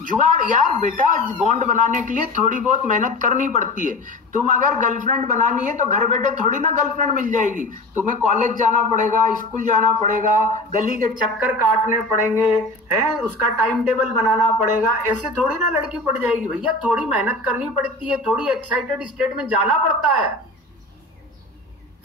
जुगाड़, यार, बेटा, बॉन्ड बनाने के लिए थोड़ी बहुत मेहनत करनी पड़ती है। तुम अगर गर्लफ्रेंड बनानी है तो घर बैठे थोड़ी ना गर्लफ्रेंड मिल जाएगी। तुम्हें कॉलेज जाना पड़ेगा, स्कूल जाना पड़ेगा, गली के चक्कर काटने पड़ेंगे, हैं? उसका टाइम टेबल बनाना पड़ेगा। ऐसे थोड़ी ना लड़की पड़ जाएगी। भैया, थोड़ी मेहनत करनी पड़ती है, थोड़ी एक्साइटेड स्टेट में जाना पड़ता है।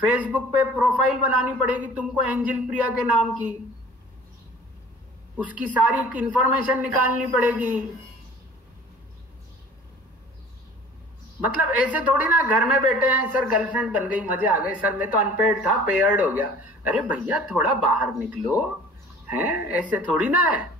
फेसबुक पे प्रोफ़ाइल बनानी पड़ेगी तुमको एंजिल प्रिया के नाम की। उसकी सारी इंफॉर्मेशन निकालनी पड़ेगी। मतलब ऐसे थोड़ी ना घर में बैठे हैं, सर गर्लफ्रेंड बन गई, मज़े आ गए। सर, मैं तो अनपेड था पेयर्ड हो गया। अरे भैया, थोड़ा बाहर निकलो, हैं? ऐसे थोड़ी ना है।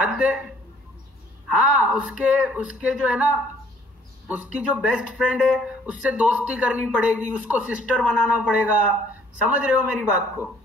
हद हाँ। उसके उसके जो है ना, उसकी जो बेस्ट फ्रेंड है, उससे दोस्ती करनी पड़ेगी, उसको सिस्टर बनाना पड़ेगा। समझ रहे हो मेरी बात को?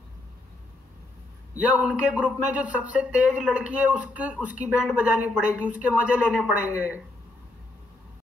या उनके ग्रुप में जो सबसे तेज लड़की है, उसकी उसकी बैंड बजानी पड़ेगी, उसके मज़े लेने पड़ेंगे।